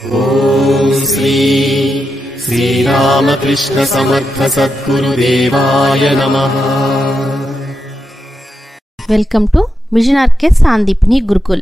ॐ श्री श्रीरामकृष्णसमर्थसद्गुरुदेवाय नमः welcome to mission RK Sandeepani Gurukul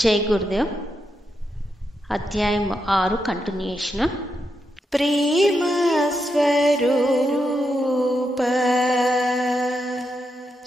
జై గురుదేవ్ అధ్యాయం ఆరు కంటిన్యూషన్ ప్రేమ స్వరూప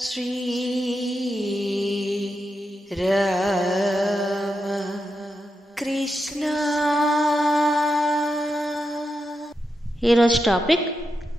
శ్రీ రామ ఈరోజు టాపిక్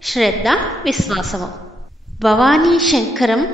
శ్రద్ధ విశ్వాసము. భవానీ శంకరం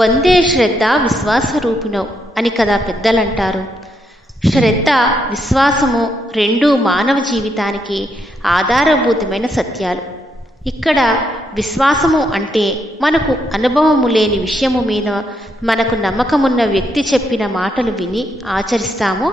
వందే శ్రద్ధ విశ్వాస రూపిణో అని కదా పెద్దలంటారు. శ్రద్ధ విశ్వాసము రెండు మానవ జీవితానికి ఆధారభూతమైన సత్యాలు. ఇక్కడ విశ్వాసము అంటే మనకు అనుభవము లేని విషయము మీద మనకు నమ్మకమున్న వ్యక్తి చెప్పిన మాటలు విని ఆచరిస్తాము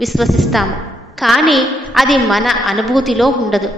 విశ్వసిస్తాము. కానీ అది మన అనుభూతిలో ఉండదు.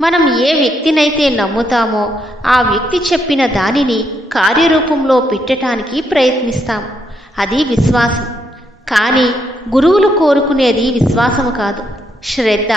మనం ఏ వ్యక్తినైతే నమ్ముతామో ఆ వ్యక్తి చెప్పిన దానిని కార్యరూపంలో పెట్టడానికి ప్రయత్నిస్తాం. అది విశ్వాసం. కానీ గురువులు కోరుకునేది విశ్వాసము కాదు శ్రద్ధ.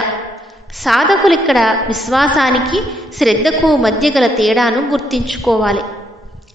సాధకులు ఇక్కడ విశ్వాసానికి శ్రద్ధకు మధ్య గల తేడాను గుర్తించుకోవాలి.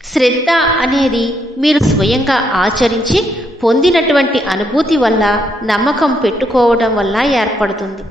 శ్రద్ధ అనేది మీరు స్వయంగా ఆచరించి పొందినటువంటి అనుభూతి వల్ల నమ్మకం పెట్టుకోవడం వల్ల ఏర్పడుతుంది.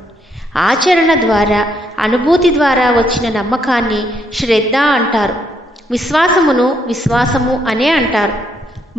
ఆచరణ ద్వారా అనుభూతి ద్వారా వచ్చిన నమ్మకాన్ని శ్రద్ధ అంటారు. విశ్వాసమును విశ్వాసము అనే అంటారు.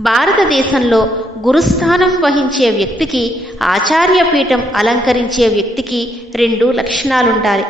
భారతదేశంలో గురుస్థానం వహించే వ్యక్తికి ఆచార్యపీఠం అలంకరించే వ్యక్తికి రెండు లక్షణాలుండాలి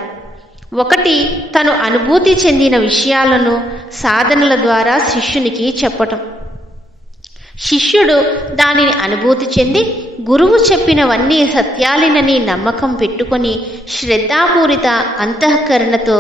ఒకటి తను అనుభూతి చెందిన విషయాలను సాధనల ద్వారా శిష్యునికి చెప్పటం. శిష్యుడు దానిని అనుభూతి చెంది గురువు చెప్పినవన్నీ సత్యాలినని నమ్మకం పెట్టుకొని శ్రద్ధాపూరిత అంతఃకరణతో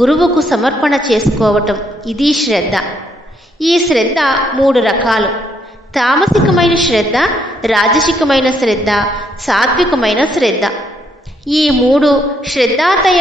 గురువుకు సమర్పణ చేసుకోవటం ఇది శ్రద్ధ. ఈ శ్రద్ధ మూడు రకాలు. తామసికమైన శ్రద్ధ రాజసికమైన శ్రద్ధ సాత్వికమైన శ్రద్ధ. ఈ మూడు శ్రద్ధాతయ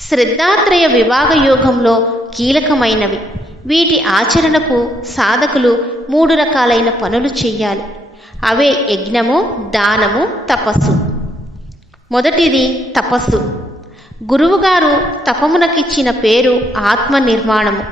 శ్రద్ధాత్రయ విభాగ యోగంలో కీలకమైనవి. వీటి ఆచరణకు సాధకులు మూడు రకాలైన పనులు చేయాలి అవే యజ్ఞము దానము తపస్సు. మొదటిది తపస్సు. గురువుగారు తపమునకిచ్చిన పేరు ఆత్మ నిర్మాణము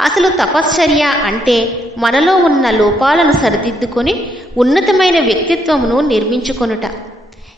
అసలు తపశ్చర్య అంటే మనలో ఉన్న లోపాలను సరిదిద్దుకొని ఉన్నతమైన వ్యక్తిత్వమును నిర్మించుకొనుట.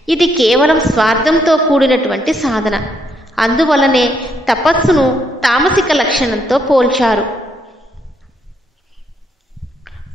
ఇది కేవలం స్వార్థంతో కూడినటువంటి సాధన. అందువలనే తపస్సును తామసిక లక్షణంతో పోల్చారు.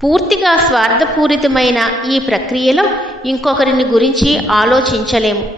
పూర్తిగా స్వార్థపూరితమైన ఈ ప్రక్రియలో ఇంకొకరిని గురించి ఆలోచించలేము.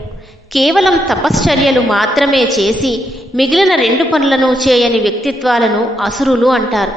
కేవలం తపశ్చర్యలు మాత్రమే చేసి మిగిలిన రెండు పనులను చేయని వ్యక్తిత్వాలను అసురులు అంటారు.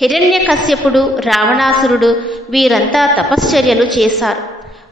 హిరణ్యకశ్యపుడు రావణాసురుడు వీరంతా తపశ్చర్యలు చేశారు.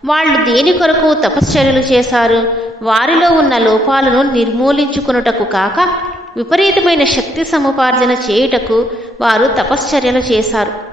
వాళ్ళు దేని కొరకు తపశ్చర్యలు చేశారు? వారిలో ఉన్న లోపాలను నిర్మూలించుకునుటకు కాక విపరీతమైన శక్తి సముపార్జన చేయుటకు వారు తపశ్చర్యలు చేశారు.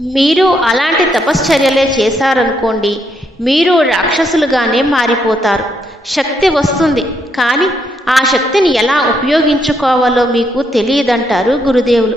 మీరు అలాంటి తపశ్చర్యలే చేశారనుకోండి మీరు రాక్షసులుగానే మారిపోతారు. శక్తి వస్తుంది కానీ ఆ శక్తిని ఎలా ఉపయోగించుకోవాలో మీకు తెలియదంటారు గురుదేవులు.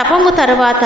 తపము తర్వాత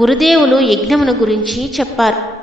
గురుదేవులు యజ్ఞమును గురించి చెప్పారు.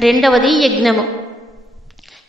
రెండవది యజ్ఞము.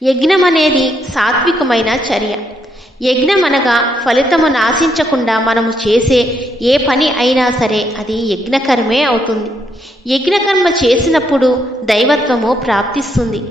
యజ్ఞం అనేది సాత్వికమైన చర్య. యజ్ఞం అనగా ఫలితము నాశించకుండా మనము చేసే ఏ పని అయినా సరే అది యజ్ఞకర్మే అవుతుంది. యజ్ఞకర్మ చేసినప్పుడు దైవత్వము ప్రాప్తిస్తుంది.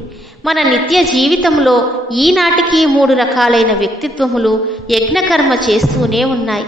మన నిత్య జీవితంలో ఈనాటికి మూడు రకాలైన వ్యక్తిత్వములు యజ్ఞకర్మ చేస్తూనే ఉన్నాయి.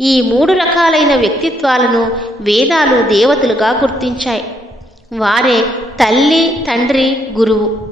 ఈ మూడు రకాలైన వ్యక్తిత్వాలను వేదాలు దేవతలుగా గుర్తించాయి. వారే తల్లి తండ్రి గురువు.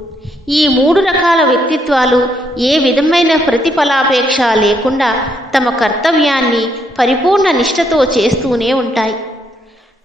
ఈ మూడు రకాల వ్యక్తిత్వాలు ఏ విధమైన ప్రతిఫలాపేక్ష లేకుండా తమ కర్తవ్యాన్ని పరిపూర్ణ నిష్ఠతో చేస్తూనే ఉంటాయి.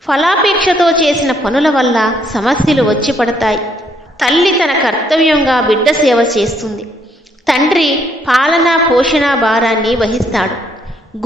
ఫలాపేక్షతో చేసిన పనుల వల్ల సమస్యలు వచ్చి పడతాయి. తల్లి తన కర్తవ్యంగా బిడ్డ సేవ చేస్తుంది. తండ్రి పాలన పోషణ భారాన్ని వహిస్తాడు.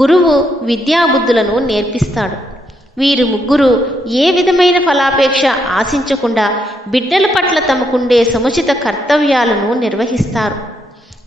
గురువు విద్యాబుద్ధులను నేర్పిస్తాడు. వీరు ముగ్గురు ఏ విధమైన ఫలాపేక్ష ఆశించకుండా బిడ్డల పట్ల తమకుండే సముచిత కర్తవ్యాలను నిర్వహిస్తారు.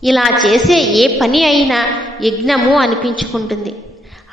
ఇలా చేసే ఏ పని అయినా యజ్ఞము అనిపించుకుంటుంది.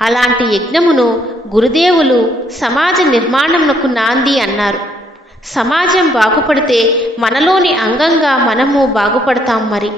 అలాంటి యజ్ఞమును గురుదేవులు సమాజ నిర్మాణమునకు నాంది అన్నారు. సమాజం బాగుపడితే మనలోని అంగంగా మనము బాగుపడతాం మరి.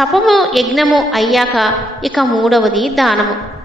తపము యజ్ఞము అయ్యాక ఇక మూడవది దానము.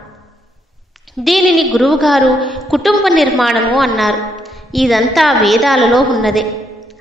దీనిని గురువుగారు కుటుంబ నిర్మాణము అన్నారు. ఇదంతా వేదాలలో ఉన్నదే.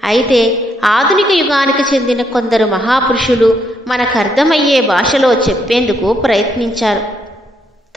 అయితే ఆధునిక యుగానికి చెందిన కొందరు మహాపురుషులు మనకు అర్థమయ్యే భాషలో చెప్పేందుకు ప్రయత్నించారు.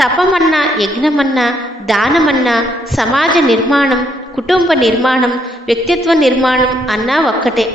తపమన్నా యజ్ఞమన్నా దానమన్నా సమాజ నిర్మాణం కుటుంబ నిర్మాణం వ్యక్తిత్వ నిర్మాణం అన్నా ఒక్కటే.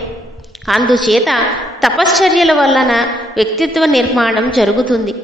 అందుచేత తపశ్చర్యల వలన వ్యక్తిత్వ నిర్మాణం జరుగుతుంది.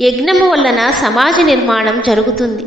యజ్ఞము వలన సమాజ నిర్మాణం జరుగుతుంది.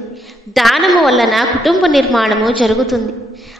దానము వలన కుటుంబ నిర్మాణము జరుగుతుంది.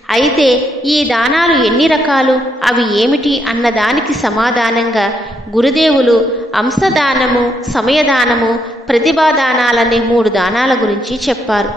అయితే ఈ దానాలు ఎన్ని రకాలు? అవి ఏమిటి అన్నదానికి సమాధానంగా గురుదేవులు అంశదానము సమయదానము ప్రతిభాదానాలనే మూడు దానాల గురించి చెప్పారు.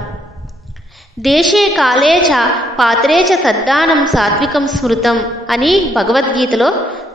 దేశే కాలే చ పాత్రే చ తద్దానం సాత్వికం స్మృతం అని భగవద్గీతలో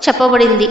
చెప్పబడింది.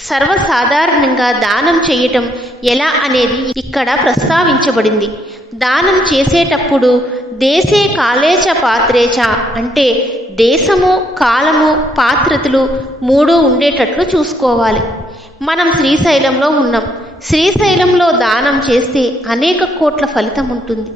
సర్వసాధారణంగా దానం చేయటం ఎలా అనేది ఇక్కడ ప్రస్తావించబడింది. దానం చేసేటప్పుడు దేశే కాలేచ పాత్రేచ అంటే దేశము కాలము పాత్రతలు మూడు ఉండేటట్లు చూసుకోవాలి. మనం శ్రీశైలంలో ఉన్నాం. శ్రీశైలంలో దానం చేస్తే అనేక కోట్ల ఫలితం ఉంటుంది.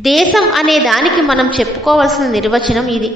దేశం అనే దానికి మనం చెప్పుకోవాల్సిన నిర్వచనం ఇది.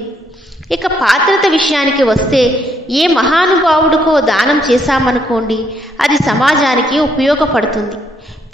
ఇక పాత్రత విషయానికి వస్తే ఏ మహానుభావుడికో దానం చేశామనుకోండి అది సమాజానికి ఉపయోగపడుతుంది.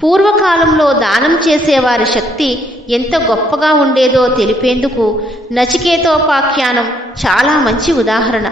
పూర్వకాలంలో దానం చేసేవారి శక్తి ఎంత గొప్పగా ఉండేదో తెలిపేందుకు నచికేతోపాఖ్యానం చాలా మంచి ఉదాహరణ.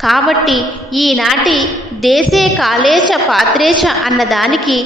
కాబట్టి ఈనాటి దేశే కాలేచ పాత్రేచ అన్నదానికి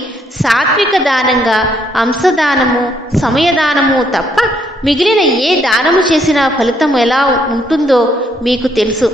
సాత్విక దానంగా అంశదానము సమయదానము తప్ప మిగిలిన ఏ దానము చేసిన ఫలితం ఎలా ఉంటుందో మీకు తెలుసు.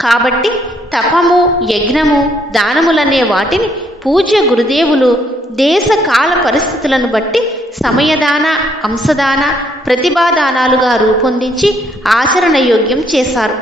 కాబట్టి తపము యజ్ఞము దానములనే వాటిని పూజ్య గురుదేవులు దేశ కాల పరిస్థితులను బట్టి సమయదాన అంశదాన ప్రతిభాదానాలుగా రూపొందించి ఆచరణ యోగ్యం చేశారు.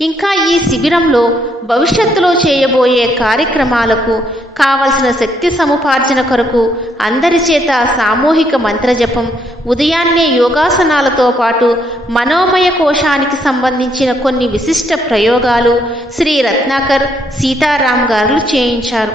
ఇంకా ఈ శిబిరంలో భవిష్యత్తులో చేయబోయే కార్యక్రమాలకు కావలసిన శక్తి సముపార్జన కొరకు అందరి చేత సామూహిక మంత్రజపం ఉదయాన్నే యోగాసనాలతో పాటు మనోమయ కోశానికి సంబంధించిన కొన్ని విశిష్ట ప్రయోగాలు శ్రీ రత్నాకర్ సీతారాం గారు చేయించారు.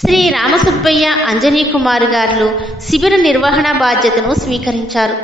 శ్రీ రామసుబ్బయ్య అంజనీ కుమార్ గారు శిబిర నిర్వహణ బాధ్యతను స్వీకరించారు.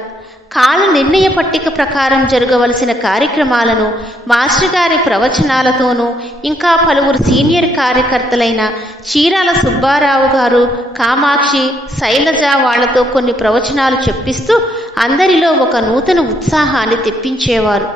కాల నిర్ణయ పట్టిక ప్రకారం జరగవలసిన కార్యక్రమాలను మాస్టర్ గారి ప్రవచనాలతోనూ ఇంకా పలువురు సీనియర్ కార్యకర్తలైన చీరాల సుబ్బారావు గారు కామాక్షి శైలజ వాళ్ళతో కొన్ని ప్రవచనాలు చెప్పిస్తూ అందరిలో ఒక నూతన ఉత్సాహాన్ని తెప్పించేవారు.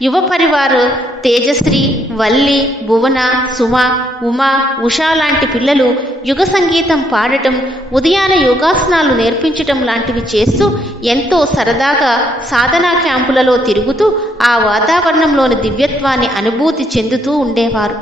యువ పరివారు తేజశ్రీ వల్లి భువన సుమ ఉమా ఉషా లాంటి పిల్లలు యుగ సంగీతం పాడటం ఉదయాన యోగాసనాలు నేర్పించటం లాంటివి చేస్తూ ఎంతో సరదాగా సాధనా క్యాంపులలో తిరుగుతూ ఆ వాతావరణంలోని దివ్యత్వాన్ని అనుభూతి చెందుతూ ఉండేవారు.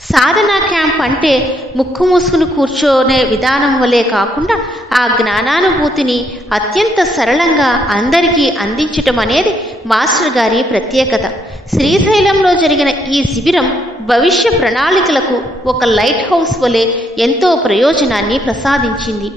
సాధనా క్యాంప్ అంటే ముక్కు మూసుకుని కూర్చోనే విధానం వలె కాకుండా ఆ జ్ఞానానుభూతిని అత్యంత సరళంగా అందరికీ అందించటం అనేది మాస్టర్ గారి ప్రత్యేకత. శ్రీశైలంలో జరిగిన ఈ శిబిరం భవిష్య ప్రణాళికలకు ఒక లైట్ హౌస్ వలె ఎంతో ప్రయోజనాన్ని ప్రసాదించింది.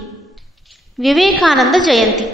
వివేకానంద జయంతి.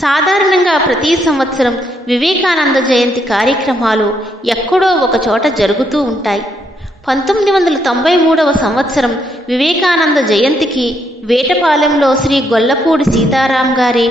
సాధారణంగా ప్రతి సంవత్సరం వివేకానంద జయంతి కార్యక్రమాలు ఎక్కడో ఒక చోట జరుగుతూ ఉంటాయి. పంతొమ్మిది వందల తొంభై మూడవ సంవత్సరం వివేకానంద జయంతికి వేటపాలెంలో శ్రీ గొల్లపూడి సీతారాం గారి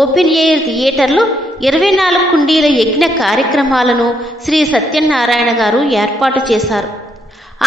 ఓపెన్ ఎయిర్ థియేటర్లో ఇరవై నాలుగు కుండీల యజ్ఞ కార్యక్రమాలను శ్రీ సత్యనారాయణ గారు ఏర్పాటు చేశారు.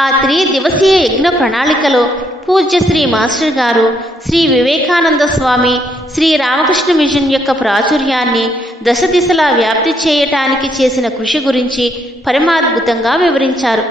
ఆ త్రి దివసీయ యజ్ఞ ప్రణాళికలో పూజ్య శ్రీ మాస్టర్ గారు శ్రీ వివేకానంద స్వామి శ్రీ రామకృష్ణ మిషన్ యొక్క ప్రాచుర్యాన్ని దశ దిశలా వ్యాప్తి చేయటానికి చేసిన కృషి గురించి పరమాద్భుతంగా వివరించారు.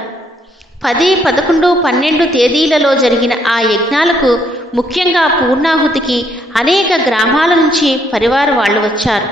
పది పదకొండు పన్నెండు తేదీలలో జరిగిన ఆ యజ్ఞాలకు ముఖ్యంగా పూర్ణాహుతికి అనేక గ్రామాల నుంచి పరివార వాళ్ళు వచ్చారు.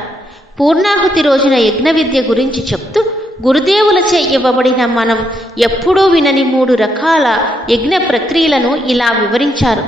పూర్ణాహుతి రోజున యజ్ఞ విద్య గురించి చెప్తూ గురుదేవులచే ఇవ్వబడిన మనం ఎప్పుడూ వినని మూడు రకాల యజ్ఞ ప్రక్రియలను ఇలా వివరించారు.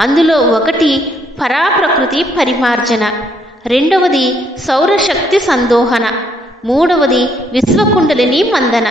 అందులో ఒకటి పరాప్రకృతి పరిమార్జన రెండవది సౌరశక్తి సందోహన మూడవది విశ్వకుండలిని మందన.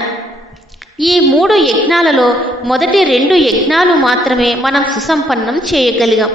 ఈ మూడు యజ్ఞాలలో మొదటి రెండు యజ్ఞాలు మాత్రమే మనం సుసంపన్నం చేయగలిగాం.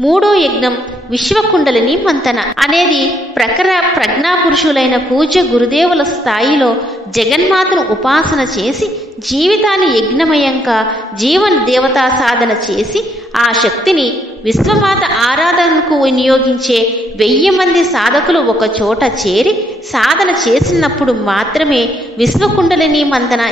మూడో యజ్ఞం విశ్వకుండలిని మంతన. అనేది ప్రఖర ప్రజ్ఞాపురుషులైన పూజ్య గురుదేవుల స్థాయిలో జగన్మాతను ఉపాసన చేసి జీవితాన్ని యజ్ఞమయంగా జీవన దేవతా సాధన చేసి ఆ శక్తిని విశ్వమాత ఆరాధనకు వినియోగించే వెయ్యి మంది సాధకులు ఒక చోట చేరి సాధన చేసినప్పుడు మాత్రమే విశ్వకుండలిని మందన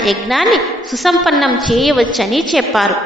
యజ్ఞాన్ని సుసంపన్నం చేయవచ్చని చెప్పారు.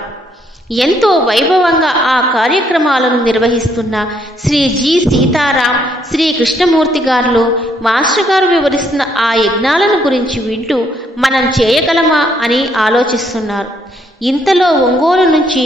ఎంతో వైభవంగా ఆ కార్యక్రమాలను నిర్వహిస్తున్న శ్రీ జి సీతారాం శ్రీ కృష్ణమూర్తి గారు మాస్టర్ గారు వివరిస్తున్న ఆ యజ్ఞాలను గురించి వింటూ మనం చేయగలమా అని ఆలోచిస్తున్నారు. ఇంతలో ఒంగోలు నుంచి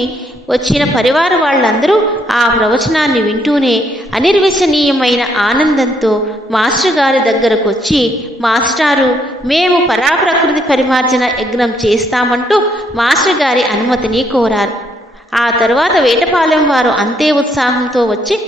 వచ్చిన పరివార వాళ్ళందరూ ఆ ప్రవచనాన్ని వింటూనే అనిర్వచనీయమైన ఆనందంతో మాస్టర్ గారి దగ్గరకు వచ్చి మాస్టారు మేము పరాప్రకృతి పరిమార్జన యజ్ఞం చేస్తామంటూ మాస్టర్ గారి అనుమతిని కోరారు. ఆ తర్వాత వేటపాలెం వారు అంతే ఉత్సాహంతో వచ్చి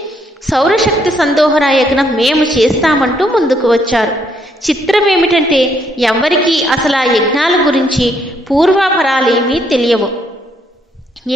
సౌరశక్తి సందోహర యజ్ఞం మేము చేస్తామంటూ ముందుకు వచ్చారు. చిత్రం ఏమిటంటే ఎవరికీ అసలు ఆ యజ్ఞాల గురించి పూర్వాపరాలేమీ తెలియవు.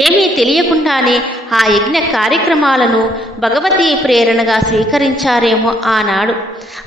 ఏమీ తెలియకుండానే ఆ యజ్ఞ కార్యక్రమాలను భగవతి ప్రేరణగా స్వీకరించారేమో ఆనాడు.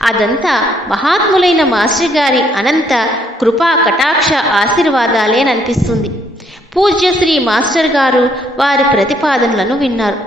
అదంతా మహాత్ములైన మాస్టర్ గారి అనంత కృపా కటాక్ష ఆశీర్వాదాలేననిపిస్తుంది పూజ్య శ్రీ మాస్టర్ గారు వారి ప్రతిపాదనలను విన్నారు.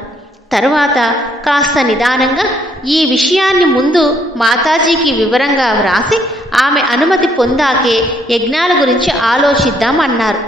తరువాత కాస్త నిదానంగా ఈ విషయాన్ని ముందు మాతాజీకి వివరంగా వ్రాసి ఆమె అనుమతి పొందాకే యజ్ఞాల గురించి ఆలోచిద్దాం అన్నారు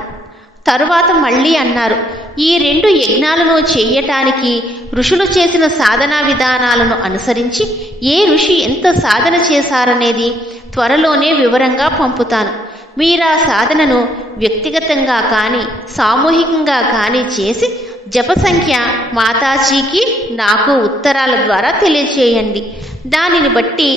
తరువాత మళ్ళీ అన్నారు ఈ రెండు యజ్ఞాలను చేయటానికి ఋషులు చేసిన సాధనా విధానాలను అనుసరించి ఏ ఋషి ఎంత సాధన చేశారనేది త్వరలోనే వివరంగా పంపుతాను. మీరా సాధనను వ్యక్తిగతంగా కానీ సామూహికంగా కానీ చేసి జప సంఖ్య మాతాజీకి నాకు ఉత్తరాల ద్వారా తెలియచేయండి. దానిని బట్టి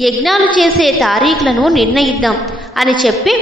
యజ్ఞాలు చేసే తారీఖులను నిర్ణయిద్దాం అని చెప్పి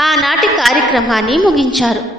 ఆనాటి కార్యక్రమాన్ని ముగించారు.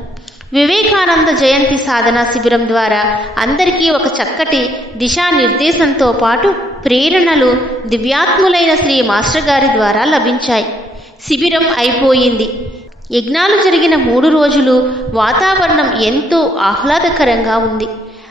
వివేకానంద జయంతి సాధన శిబిరం ద్వారా అందరికీ ఒక చక్కటి దిశానిర్దేశంతో పాటు ప్రేరణలు దివ్యాత్ములైన శ్రీ మాస్టర్ గారి ద్వారా లభించాయి. శిబిరం అయిపోయింది. యజ్ఞాలు జరిగిన మూడు రోజులు వాతావరణం ఎంతో ఆహ్లాదకరంగా ఉంది.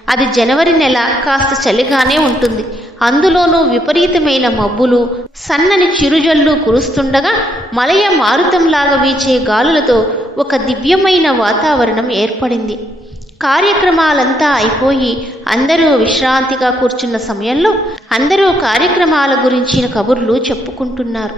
అది జనవరి నెల కాస్త చలిగానే ఉంటుంది. అందులోనూ విపరీతమైన మబ్బులు సన్నని చిరుజల్లు కురుస్తుండగా మలయ మారుతంలాగా వీచే గాలులతో ఒక దివ్యమైన వాతావరణం ఏర్పడింది. కార్యక్రమాలంతా అయిపోయి అందరూ విశ్రాంతిగా కూర్చున్న సమయంలో అందరూ కార్యక్రమాల గురించిన కబుర్లు చెప్పుకుంటున్నారు.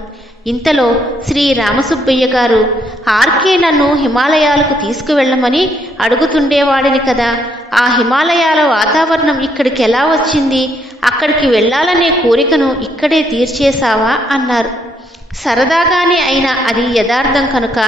ఇంతలో శ్రీ రామసుబ్బయ్య గారు ఆర్కే నన్ను హిమాలయాలకు తీసుకువెళ్ళమని అడుగుతుండేవాడిని కదా. ఆ హిమాలయాల వాతావరణం ఇక్కడికి ఎలా వచ్చింది? అక్కడికి వెళ్ళాలనే కోరికను ఇక్కడే తీర్చేశావా? అన్నారు. సరదాగానే అయినా అది యథార్థం కనుక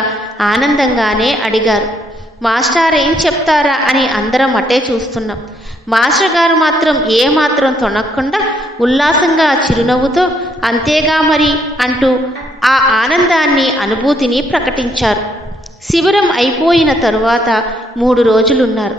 ఆనందంగానే అడిగారు. మాస్టర్ ఏం చెప్తారా? అని అందరం అటే చూస్తున్నాం. మాస్టర్ గారు మాత్రం ఏమాత్రం తొనక్కుండా ఉల్లాసంగా చిరునవ్వుతో అంతేగా మరి అంటూ ఆ ఆనందాన్ని అనుభూతిని ప్రకటించారు. శిబిరం అయిపోయిన తరువాత మూడు రోజులున్నారు.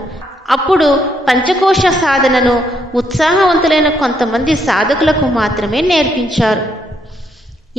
అప్పుడు పంచకోశ సాధనను ఉత్సాహవంతులైన కొంతమంది సాధకులకు మాత్రమే నేర్పించారు.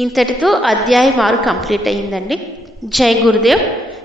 ఇంతటితో అధ్యాయం ఆరు కంప్లీట్ అయిందండి. జై గురుదేవ్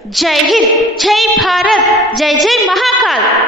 జై హింద్ జై భారత్ జై జై మహాకాల్.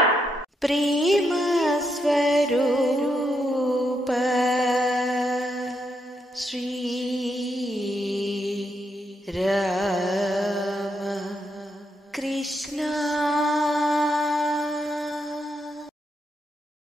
ప్రేమ స్వరూ